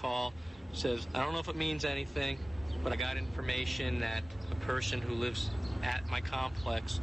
call says, I don't know if it means anything, but I got information that a person who lives at my complex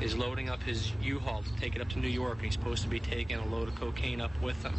is loading up his U-Haul to take it up to New York, and he's supposed to be taking a load of cocaine up with him.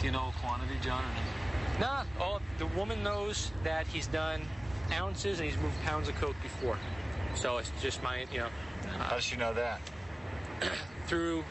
Do you know quantity, John, or Nah, oh, the woman knows that he's done ounces and he's moved pounds of coke before. So it's just my, you know, no? How does she know that? through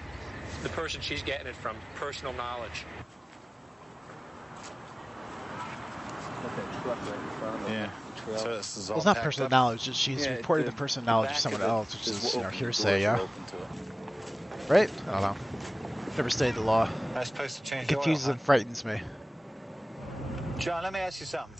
the person she's getting it from, personal knowledge. Yeah. So this is all Well, it's not personal up? knowledge. She's Yeah, reported the- the personal the knowledge of someone of else, which is is you know hearsay. Yeah. are open to it. Right? I don't know. Never studied the law. Am I supposed to change It the oil, confuses huh? and frightens me. John, let me ask you something.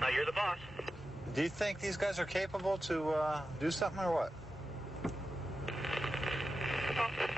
Now you're the boss. Do you think these guys are capable to uh, do something or what? Well,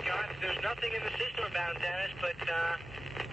John, there's nothing in the system about Dennis, but uh,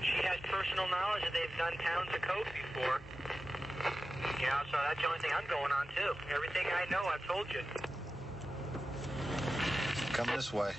she has personal knowledge that they've done pounds of coke before. You know, so that's the only thing I'm going on too. Everything I know, I've told you. Come this way.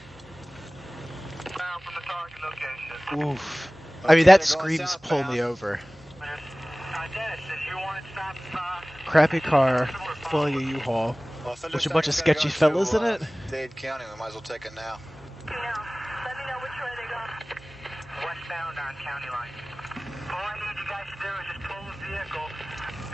Found from the target location. Oof. I mean, that screams pull me over. Uh, Dennis, if you want to stop, uh, Crappy car, full of a U-Haul. Well, if it Which looks a bunch of sketchy go to, fellas in uh, it? Dade County, we might as well take it now. let me know which way they go. Westbound on County Line. All I need you guys to do is just pull the vehicle.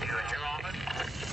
You in your office?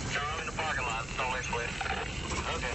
No, I'm in the parking lot. It's always with. Okay.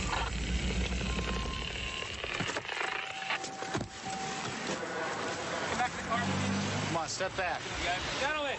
Get back to the car. Come on, step back. Gentlemen,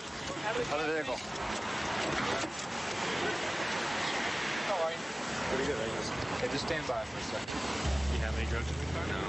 Other vehicle. how are you? Pretty good. I just, hey, just stand by for a second. You have any drugs in the car? No.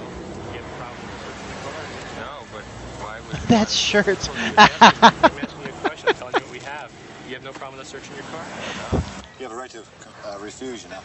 You have a problem with the car? No, but why That shirt. You a question. I'm telling you what we have. No problem with us searching your car? You have a right to uh, refuse, you know.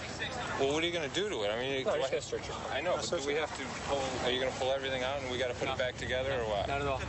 Well, what are you going to do to it? I mean, No, do just gonna search your car. I know, but do we have to pull? Are you going to pull everything out and we got to put No. it back together, or what? Not at all. You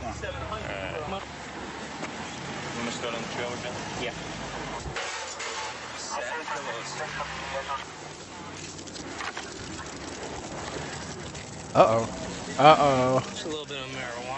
want to start on the trailer, John? Yeah. Uh-oh. Uh-oh. Just a little bit of marijuana.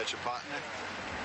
Set your there.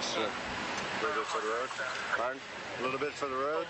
Sure. A little bit for the road. Pardon? A little bit for the road.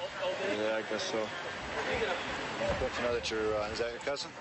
Yeah, I guess so. Don't you know that your uh, is that your cousin?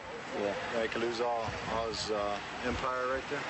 Yeah. Yeah, he could lose all, all his uh, empire right there.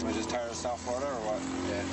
Am I just tired of South Florida or what? Yeah.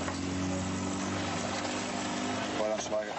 Why don't you like it?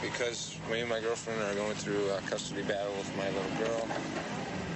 Because me and my girlfriend are going through a custody battle with my little girl,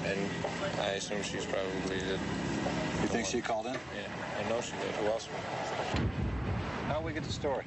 and I assume she's probably the. You think she called in? Yeah, I know she did. Who else? How'd we get the story?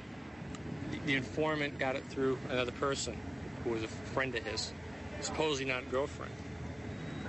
The informant got it through another person who was a friend of his, supposedly not girlfriend.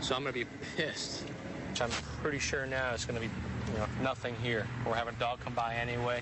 So I'm gonna be pissed. Which I'm pretty sure now it's gonna be, you know, nothing here. We're having a dog come by anyway.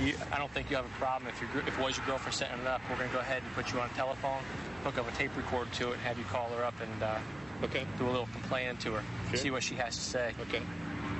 You, I don't think you have a problem if your gr- if it was your girlfriend setting it up. We're gonna go ahead and put you on a telephone, hook up a tape recorder to it, and have you call her up and uh, Okay. do a little complaining to her, Sure. see what she has to say. Okay.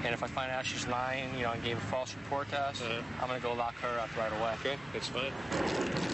And if I find out she's lying, you know, and gave a false report to us, Uh-huh. I'm gonna go lock her up right away. Okay, that's fine.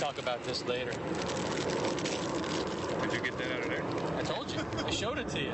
Talk about this later. Did you get that out of there? I told you. I showed it to you.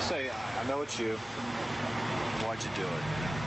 Say, I I know it's you. Why'd you do it?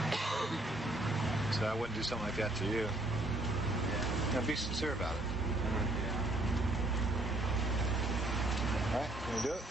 So I wouldn't do something like that to you. Now be sincere about it. Mm-hmm. All right, can you do it?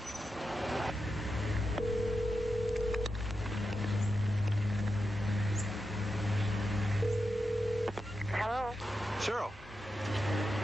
Hello? Cheryl.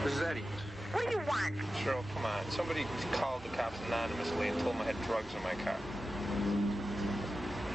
This is Eddie. What do you want? Cheryl, come on. Somebody called the cops anonymously and told them I had drugs in my car.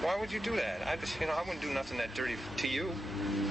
Why would you do that? I just, you know, I wouldn't do nothing that dirty to you.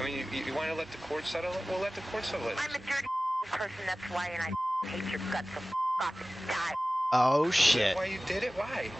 I mean, you, you want to let the court settle it? Well, let the court settle it. I'm a dirty person, that's why, and I hate your guts, so off and die. Oh, shit. Why you did it? Why?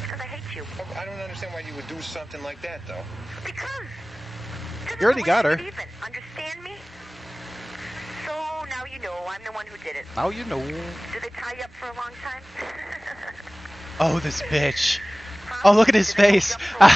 Because I hate you. I don't understand why you would do something like that, though. Because. This You already the way got you her. Even. Understand me? So now you know I'm the one who did it. Now you know. Did they tie you up for a long time? Oh, this bitch. Huh? Oh, look at his Did they hold face. you up for a long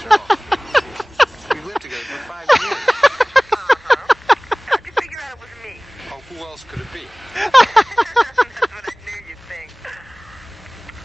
Cheryl, we lived together for five years. Uh-huh. How'd you figure out it was me? Oh, who else could it be? That's what I knew you'd think.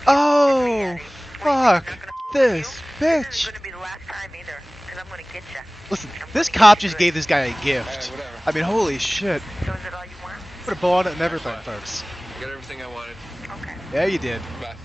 oh, Eddie. What do you think, fuck. I'm not gonna This you? This bitch. gonna be the last time either. Because I'm going to get you. Listen, this cop just gave this guy a gift. whatever. I mean, holy shit. So is it all you want? Put a bow on it and everything, folks. I got everything I wanted. Okay. Yeah, you did. Bye.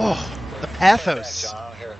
Oh, the pathos. John, here.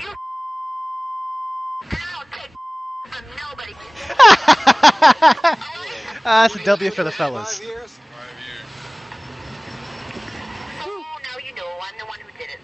You and I don't take from nobody. ah, that's a W for the fellas. Five years? Oh, now you know I'm the one who did it.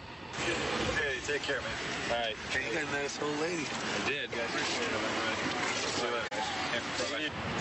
Hey, take care, man. All right. Okay, you got a nice old lady. I did.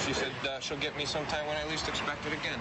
She said uh, she'll get me sometime when I least expect it again.